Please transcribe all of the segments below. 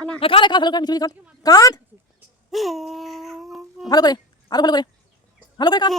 এ, কাঁদ ভালো করে মিছি কাঁদ। কাঁদ! ভালো করে আরও ভালো করে ভালো করে কাঁদ।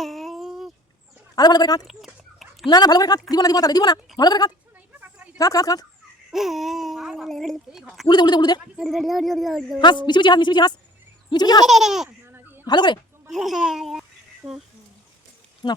আরও ভালো করে কাঁদ। না না ভালো করে কাঁদ। দিব না দিব না দিব না। ভালো করে কাঁদ। কাঁদ কাঁদ কাঁদ। উড়ে দে উড়ে দে উড়ে দে। হাস মিছি হাস মিছি হাস। মিছি হাস। ভালো করে। না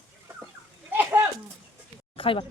খাইবার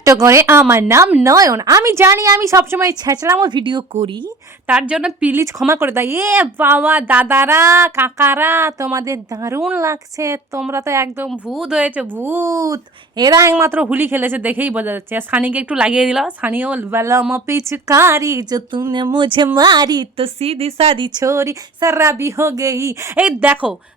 ছোট্ট করে আমার নাম নয়ন। আমি জানি আমি সবসময় ছেঁচড়ামো ভিডিও করি। তার জন্য প্লিজ ক্ষমা করে দাও। এ বাবা, দাদারা, কাকারা, তোমাদের দারুণ লাগছে। তোমরা তো একদম ভূত হয়েছে, ভূত। এরা একমাত্র হুলি খেলেছে দেখেই বোঝা যাচ্ছে। সানিকে একটু লাগিয়ে দিল সানিও বেলম পিচকারি, যে তুমি মুঝে মারি, তো সিধি সাদি ছোরি, সারাবি হো গেই এই দেখো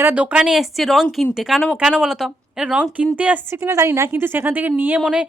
এরা দোকানে এসছে রং কিনতে। কেন কেন বলো তো? এরা রং কিনতে আসছে কিনা জানি না, কিন্তু সেখান থেকে নিয়ে মনে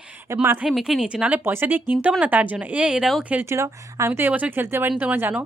মাথায় মেখে নিয়েছে। নাহলে পয়সা দিয়ে কিনতে হবে না তার জন্য। এ, এরাও খেলছিল। আমি তো এবছর খেলতে পারিনি, তোমরা জানো।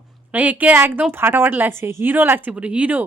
একে একদম ফাটাফাট লাগছে, হিরো লাগছে পুরো, হিরো।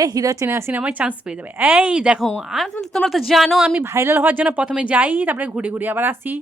এ, হিরো চেনে সিনেমায় চান্স পেয়ে যাবে। এই দেখো আমি তোমরা তো জানো, আমি ভাইরাল হওয়ার জন্য প্রথমে যাই, তারপরে ঘুরে ঘুরে আবার আসি।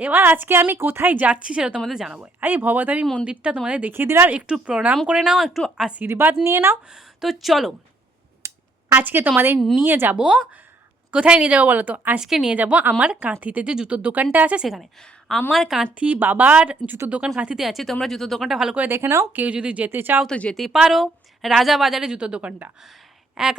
এবার আজকে আমি কোথায় যাচ্ছি সেটা তোমাদের জানাব। এই ভবতারী মন্দিরটা তোমাদের দেখিয়ে দিলাম, একটু প্রণাম করে নাও, একটু আশীর্বাদ নিয়ে নাও। তো চলো, আজকে তোমাদের নিয়ে যাব কোথায় নিয়ে যাব বলো তো? আজকে নিয়ে যাব আমার কাঁথিতে যে জুতোর দোকানটা আছে সেখানে। আমার কাঁথি বাবার জুতোর দোকান কাঁথিতে আছে। তোমরা জুতোর দোকানটা ভালো করে দেখে নাও। কেউ যদি যেতে চাও তো যেতে পারো। রাজা বাজারে জুতোর দোকানটা।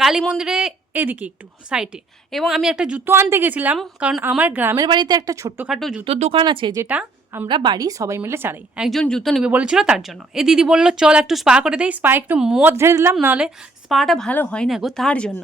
কালী মন্দিরে এদিকে একটু সাইডে এবং আমি একটা জুতো আনতে গেছিলাম, কারণ আমার গ্রামের বাড়িতে একটা ছোট্টখাটো জুতোর দোকান আছে, যেটা আমরা বাড়ি সবাই মিলে চালাই। একজন জুতো নেবে বলেছিল তার জন্য। এই দিদি বলল, চল একটু স্পা করে দেই। স্পা একটু মদ ঢেলে দিলাম, নাহলে স্পাটা ভালো হয় না গো তার জন্য।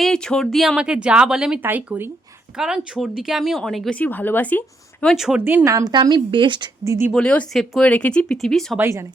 এই ছর্দি আমাকে যা বলে আমি তাই করি। কারণ ছর্দিকে আমি অনেক বেশি ভালোবাসি এবং ছর্দির নামটা আমি বেস্ট দিদি বলেও সেভ করে রেখেছি, পৃথিবীর সবাই জানে।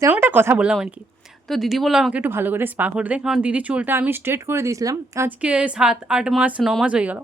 তেমন একটা কথা বললাম আর কি তো দিদি বলল, আমাকে একটু ভালো করে স্পা করে দেয় কারণ দিদি চুলটা আমি স্ট্রেট করে দিয়েছিলাম। আজকে সাত, আট মাস, ন মাস হয়ে গেল।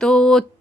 তো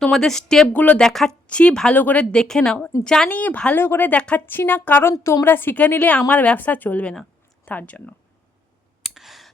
তোমাদের স্টেপগুলো দেখাচ্ছি, ভালো করে দেখে নাও। জানি ভালো করে দেখাচ্ছি না, কারণ তোমরা শিখে নিলে আমার ব্যবসা চলবে না তার জন্য।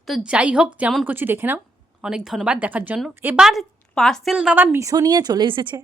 তো যাই হোক, যেমন করছি দেখে নাও। অনেক ধন্যবাদ দেখার জন্য। এবার পার্সেল দাদা মিশো নিয়ে চলে এসেছে।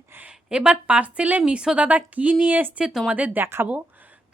এবার পার্সেলে মিশো দাদা কী নিয়ে এসছে তোমাদের দেখাবো।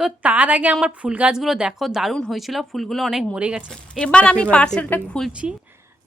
তো তার আগে আমার ফুল গাছগুলো দেখো দারুণ হয়েছিল ফুলগুলো অনেক মরে গেছে। এবার আমি পার্সেলটা খুলছি।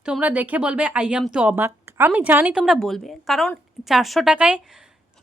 তোমরা দেখে বলবে আই এম তো অবাক। আমি জানি তোমরা বলবে কারণ চারশো টাকায়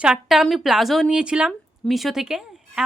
চারটা আমি প্লাজো নিয়েছিলাম মিশো থেকে।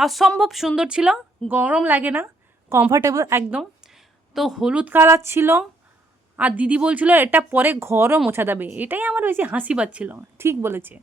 অসম্ভব সুন্দর ছিল গরম লাগে না কমফর্টেবল একদম। তো হলুদ কালার ছিল আর দিদি বলছিল, এটা পরে ঘরও মোছা যাবে। এটাই আমার বেশি হাসি পাচ্ছিল। ঠিক বলেছে।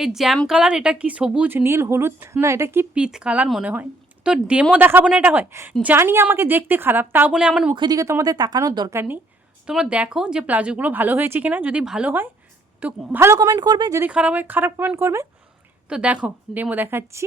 এই জ্যাম কালার এটা কি সবুজ, নীল, হলুদ? না, এটা কি পিত কালার মনে হয়? তো ডেমো দেখাবো না এটা হয়। জানি আমাকে দেখতে খারাপ তা বলে আমার মুখের দিকে তোমাদের তাকানোর দরকার নেই। তোমরা দেখো যে প্লাজোগুলো ভালো হয়েছে কি না যদি ভালো হয়, তো ভালো কমেন্ট করবে, যদি খারাপ হয়, খারাপ কমেন্ট করবে। তো দেখো ডেমো দেখাচ্ছি।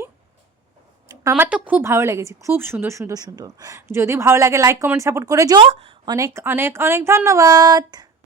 আমার তো খুব ভালো লেগেছে, খুব সুন্দর সুন্দর সুন্দর। যদি ভালো লাগে লাইক কমেন্ট সাপোর্ট করে যো অনেক অনেক অনেক ধন্যবাদ।